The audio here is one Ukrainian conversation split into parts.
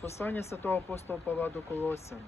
послання святого апостола Павла до Колосян.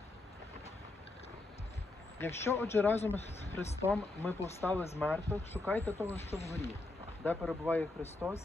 Якщо отже разом з Христом ми повстали з мертвих, шукайте того, що вгорі, де перебуває Христос,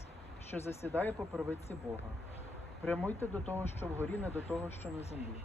що засідає по правиці Бога. Прямуйте до того, що вгорі, не до того, що на землі.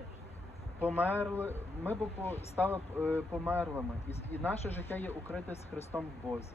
Померли, ми б стали е, померлими, і наше життя є укрите з Христом в Бозі.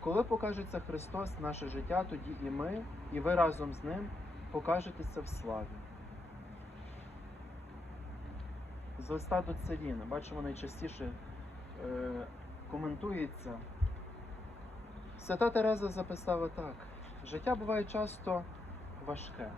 Коли покажеться Христос, наше життя, тоді і ми, і ви разом з ним покажетеся в славі. З листа до Целіна, бачимо, найчастіше е, коментується. Свята Тереза записала так: життя буває часто важке.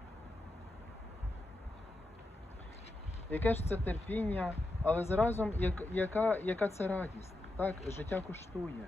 Яке ж це терпіння, але заразом як, яка, яка це радість? Так, життя коштує.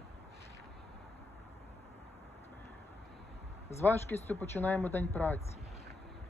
З важкістю починаємо день праці,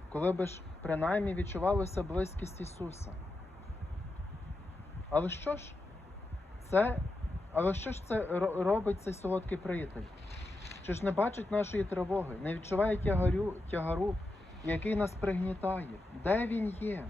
коли би ж принаймні відчувалося близькість Ісуса. Але що ж це, але що ж це робить цей солодкий приятель? Чи ж не бачить нашої тривоги, не відчуває тягарю, тягару, який нас пригнітає? Де він є?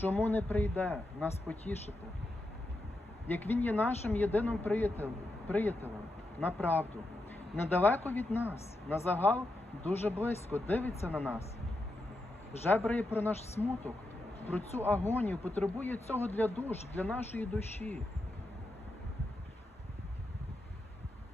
Чому не прийде нас потішити? Як він є нашим єдиним приятелем, приятелем на правду, недалеко від нас, на загал дуже близько, дивиться на нас, жебрає про наш смуток, про цю агонію, потребує цього для душ, для нашої душі.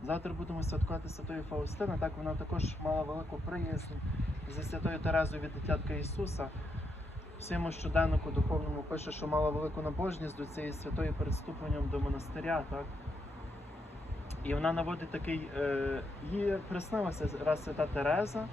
Завтра будемо святкувати Святої Фаустини. Так вона також мала велику приязнь зі Святою Терезою від дитятка Ісуса. В своєму щоденнику духовному пише, що мала велику набожність до цієї святої перед вступленням до монастиря. Так? І вона наводить такий, е, їй приснилася раз свята Тереза,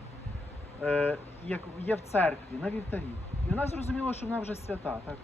е, як є в церкві на вівтарі. І вона зрозуміла, що вона вже свята. Так?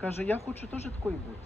Каже, я хочу теж такою бути.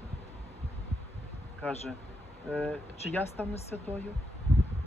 Каже, е, чи я стану святою?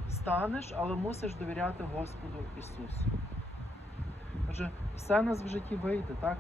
Станеш, але мусиш довіряти Господу Ісусу. Отже, все нас в житті вийде, так?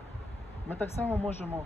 Ми так само можемо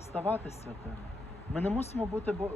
ставати святими. Ми не мусимо бути бо,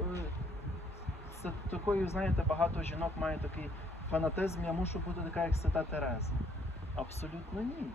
е, такою, знаєте, багато жінок має такий фанатизм, я мушу бути така, як свята Тереза. Абсолютно ні.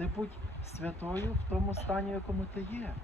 Ти будь святою в тому стані, в якому ти є.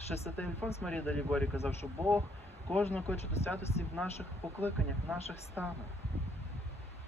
Ще святий Альфонс Марія Далігорі казав, що Бог кожного кличе до святості в наших покликаннях, в наших станах.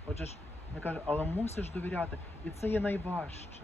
Отже він каже, але мусиш довіряти. І це є найважче.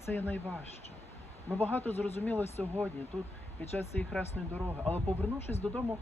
Це є найважче. Ми багато зрозуміли сьогодні, тут під час цієї хресної дороги, але повернувшись додому,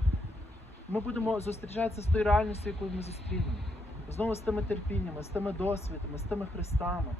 ми будемо зустрічатися з тою реальністю, яку ми зустрінемо. Знову з тими терпіннями, з тими досвідами, з тими хрестами.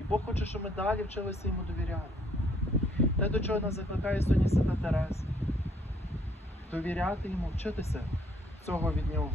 І Бог хоче, щоб ми далі вчилися йому довіряти. Те, до чого нас закликає сьогодні Свята Тереза. Довіряти йому, вчитися цього від нього.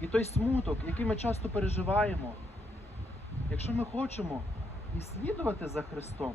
І той смуток, який ми часто переживаємо, якщо ми хочемо і слідувати за Христом,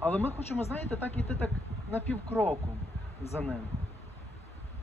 але ми хочемо, знаєте, так іти так напівкроком за ним.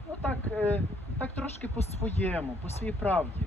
Ну так, е, так трошки по-своєму, по своїй правді.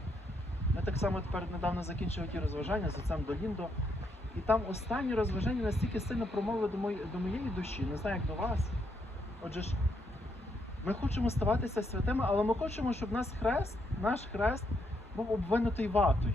Ми так само тепер недавно закінчили ті розважання з отцем Доліндо. І там останні розважання настільки сильно промовили до, мої, до моєї душі, не знаю, як до вас. Отже ж, ми хочемо ставатися святими, але ми хочемо, щоб наш хрест, наш хрест був обвинутий ватою.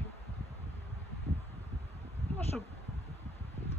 Ну, щоб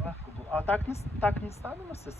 легко було. А так не, так не станемо все.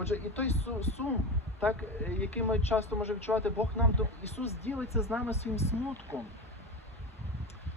Отже, і той сум, так, е, який ми часто можемо відчувати, Бог нам Ісус ділиться з нами своїм смутком,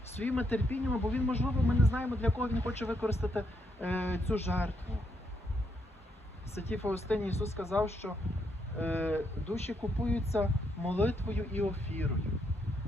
своїми терпіннями, бо Він, можливо, ми не знаємо, для кого Він хоче використати е, цю жертву. Святій Фаустині Ісус сказав, що е, душі купуються молитвою і офірою,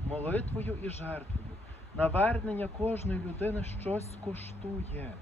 молитвою і жертвою. Навернення кожної людини щось коштує.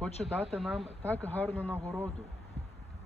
Хоче дати нам так гарну нагороду.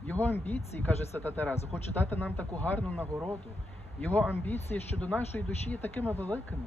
Його амбіції, каже Свята Тереза, хоче дати нам таку гарну нагороду. Його амбіції щодо нашої душі є такими великими.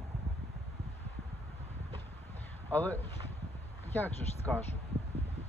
Але як же ж скажу?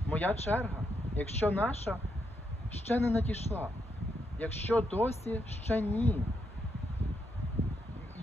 Моя черга, якщо наша ще не надійшла, якщо досі ще ні,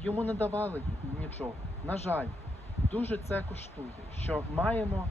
йому не давали нічого. На жаль, дуже це коштує, що маємо